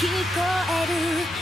聞こえる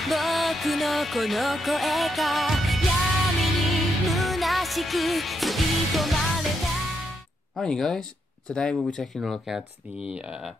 僕のこの声が闇に虚しく吸い込まれた Hi, you guys. Today we'll be taking a look at the uh,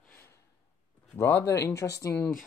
rather interesting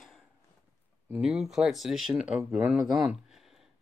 new collector's edition of Gurren Lagann.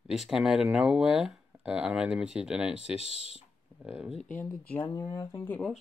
This came out of nowhere. Uh, Anime Limited announced this. Uh, was it the end of January? I think it was.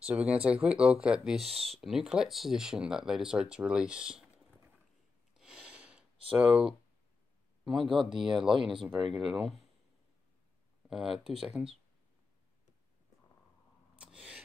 So we're going to take a quick look at this new collector's edition that they decided to release. So, my god, the uh, lighting isn't very good at all. Uh, two seconds.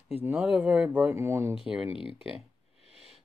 It's not a very bright morning here in the UK.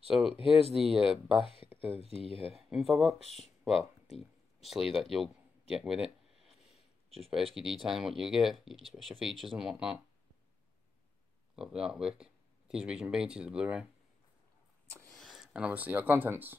So here's the uh, back of the uh, info box. Well, the sleeve that you'll get with it. Just basically detailing what you get, your special features and whatnot. Lovely artwork. Tis Region B, tis the Blu-ray. And obviously our contents.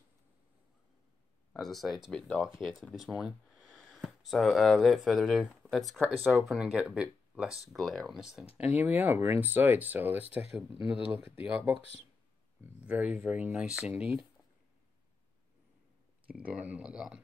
As I say, it's a bit dark here this morning. So uh, without further ado, let's crack this open and get a bit less glare on this thing. And here we are, we're inside, so let's take another look at the art box. Very, very nice indeed. Gurren Lagann.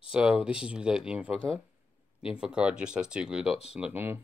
So this is without the info card. The info card just has two glue dots like normal.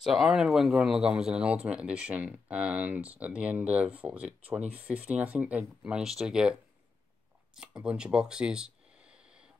So I remember when Gurren Lagann was in an Ultimate Edition, and at the end of what was it, 2015, I think they managed to get a bunch of boxes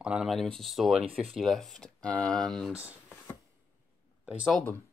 on Anime Limited store, only 50 left, and they sold them.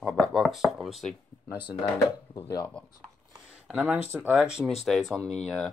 Hardback box, obviously, nice and dandy, love the art box. And I managed to, I actually missed out on the, uh,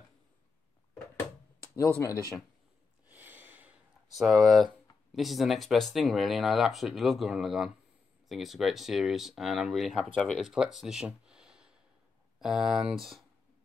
the Ultimate Edition. So, uh, this is the next best thing, really, and I absolutely love Gurren Lagann. Think it's a great series, and I'm really happy to have it as collector's edition. And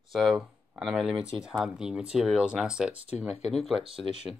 so, Anime Limited had the materials and assets to make a new collector's edition,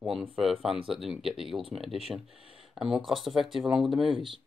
one for fans that didn't get the Ultimate Edition, and more cost effective along with the movies.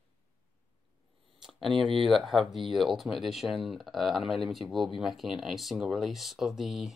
Any of you that have the uh, Ultimate Edition, uh, Anime Limited will be making a single release of the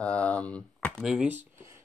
um, movies,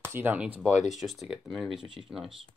so you don't need to buy this just to get the movies, which is nice.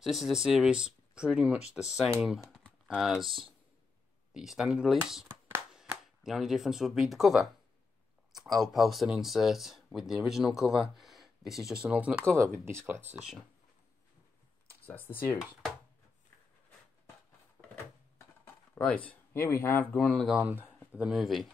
So this is a series pretty much the same as the standard release. The only difference would be the cover. I'll post an insert with the original cover. This is just an alternate cover with this collector's edition. So that's the series. Right, here we have Gurren Lagann, the movie.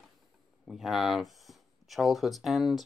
We have Childhood's End,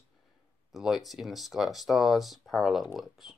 The Lights in the Sky Are Stars, Parallel Works.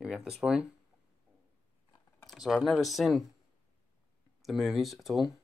Here we have the spine. So I've never seen the movies at all.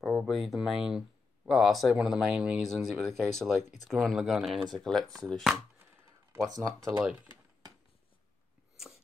Probably the main, well, I'll say one of the main reasons it was a case of like, it's Gurren Lagann and it's a collector's edition. What's not to like?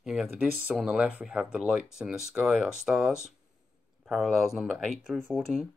Here we have the disc, so on the left we have the lights in the sky are stars. Parallels number 8 through 14.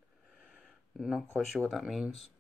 Not quite sure what that means.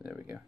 There we go.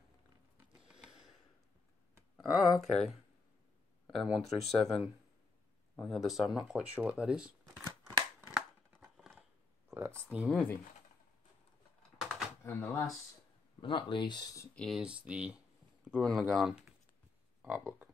Oh, okay. And 1 through 7 on the other side. I'm not quite sure what that is. But that's the movie. And the last but not least is the Gurren Lagann art book.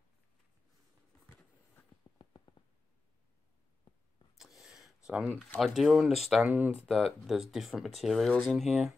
So I'm, I do understand that there's different materials in here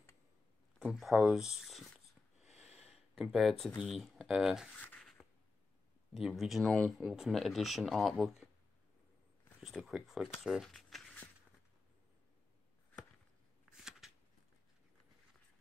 composed compared to the uh, the original Ultimate Edition art book. Just a quick flick through.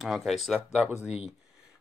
Okay, so that, that was the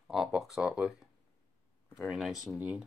art box artwork. Very nice indeed.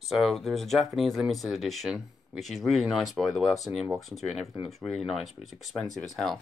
So there's a Japanese limited edition, which is really nice by the way. I've seen the unboxing to it and everything looks really nice, but it's expensive as hell.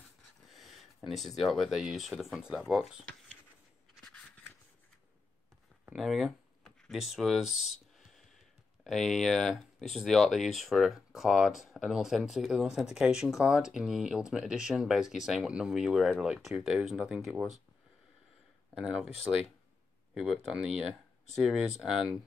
And this is the artwork they use for the front of that box. there we go. This was a uh, this is the art they used for a card, an authentic an authentication card in the Ultimate Edition, basically saying what number you were out of like two thousand, I think it was. And then obviously, who worked on the uh, series and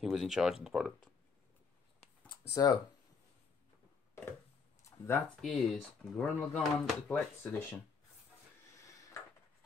he was in charge of the product. So that is Gurren Lagann the Collector's Edition.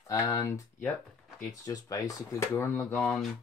And yep, it's just basically Gurren Lagann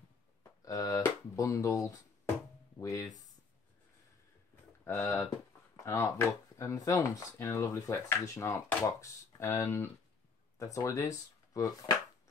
uh, bundled with uh, an art book, and films in a lovely collector's edition art box. And that's all it is. But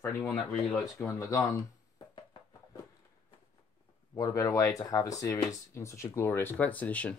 for anyone that really likes Gurren Lagann, what a better way to have a series in such a glorious collector's edition.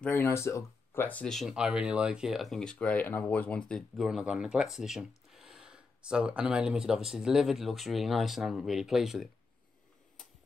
Very nice little collector's edition. I really like it. I think it's great, and I've always wanted the Gurren Lagann in a collector's edition. So Anime Limited obviously delivered. It looks really nice, and I'm really pleased with it.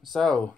So,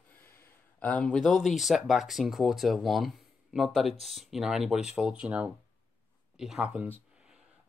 um, with all these setbacks in quarter one, not that it's you know anybody's fault. You know, it happens.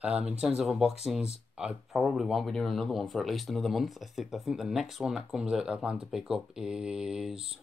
Um, in terms of unboxings, I probably won't be doing another one for at least another month. I think I think the next one that comes out I plan to pick up is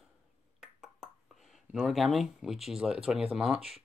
Noragami, which is like the twentieth of March.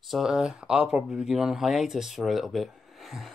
So uh, I'll probably be going on hiatus for a little bit.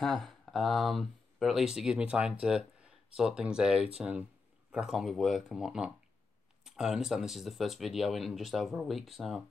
um, but at least it gives me time to sort things out and crack on with work and whatnot. I understand this is the first video in just over a week, so.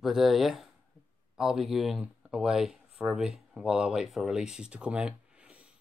But uh, yeah, I'll be going away for a bit while I wait for releases to come out.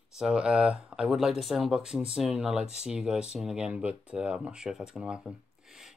So uh, I would like to say unboxing soon. I'd like to see you guys soon again, but uh, I'm not sure if that's going to happen.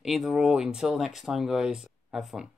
Either or, until next time, guys, have fun.